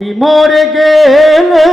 মরে গেলে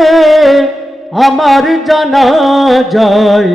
আমার জানা যায়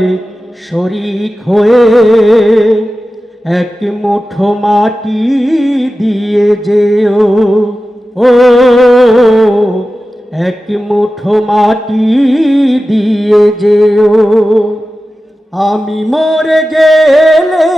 শরিক হয়ে এক মুঠো মাটি দিয়ে যেও। ও, এক মুঠো মাটি দিয়ে যেও। আমি মরে গেলে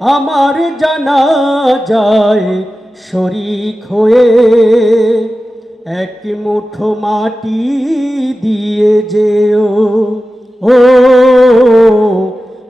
আমার জানা যায় শরিক হয়ে এক মুঠো মাটি দিয়ে যেও। ও,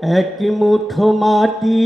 এক মুঠো মাটি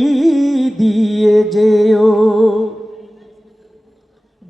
দিয়ে যেও।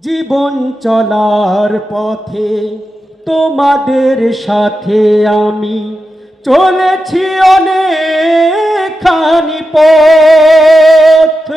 জীবন চলার পথে তোমাদের সাথে আমি চলেছি অনেকখানি পথ।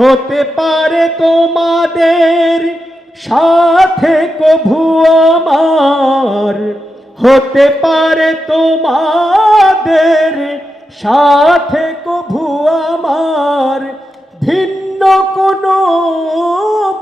হতে পারে তোমাদের সাথে কভু আমার হতে পারে তোমাদের। সাথে কভু আমার ভিন্ন কোনো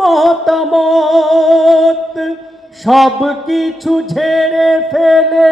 মতামত। সব কিছু ছেড়ে ফেলে,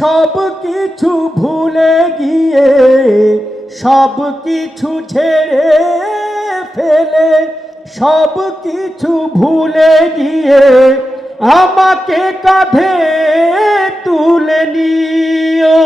সব কিছু ভুলে গিয়ে, সব কিছু ফেলে সব কিছু ভুলে গিয়ে আমাকে কাঁধে তুলে নিও।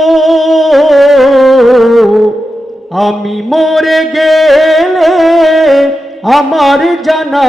আমি মরে গেলে আমার জানা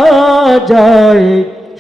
যায়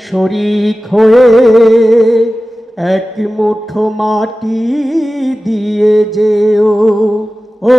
শরিক হয়ে এক মুঠো মাটি দিয়ে যেও। ও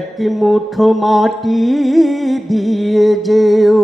এক মুঠো মাটি দিয়ে যেও।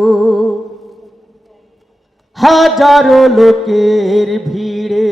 হাজারো লোকের ভিড়ে,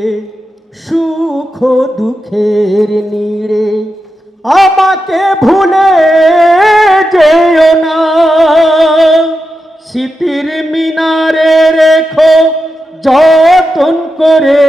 সুখ দুঃখের নীড়ে। আমাকে ভুলে যেও না। স্মৃতির মিনারে রেখো, যতন করে।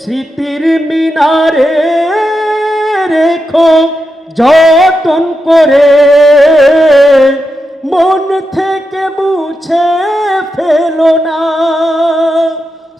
স্মৃতির মিনারে রেখো যতন করে মন থেকে মুছে ফেলো না।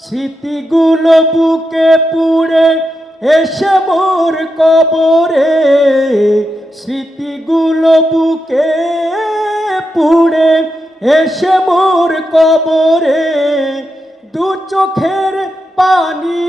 স্মৃতিগুলো বুকে পুড়ে এসে মোর কবরে। স্মৃতিগুলো বুকে পুড়ে এসে মোর কবরে। দু চোখের পানি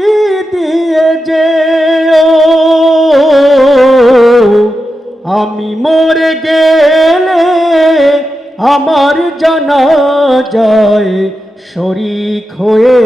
দিয়ে মরে গেলে আমার জানা যায় শরিক হয়ে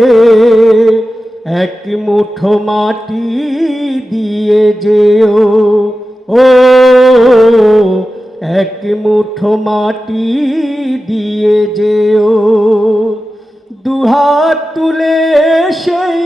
এক মুঠো মাটি দিয়ে যেও। ও, এক মুঠো মাটি দিয়ে যেও। দুহাত তুলে সেই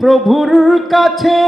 প্রভুর কাছে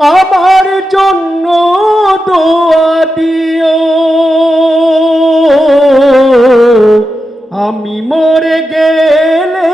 আমার জন্য দোয়া দিও। আমি মরে গেলে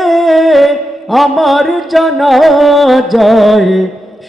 আমার জানা যায়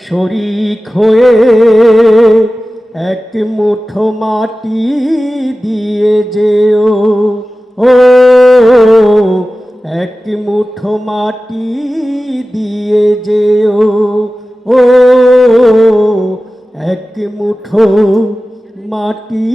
শরিক হয়ে এক মুঠো মাটি দিয়ে যেও। ও, এক মুঠো মাটি দিয়ে যেও। ও মাটি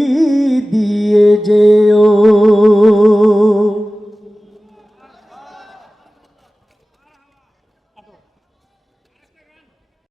দিয়ে যে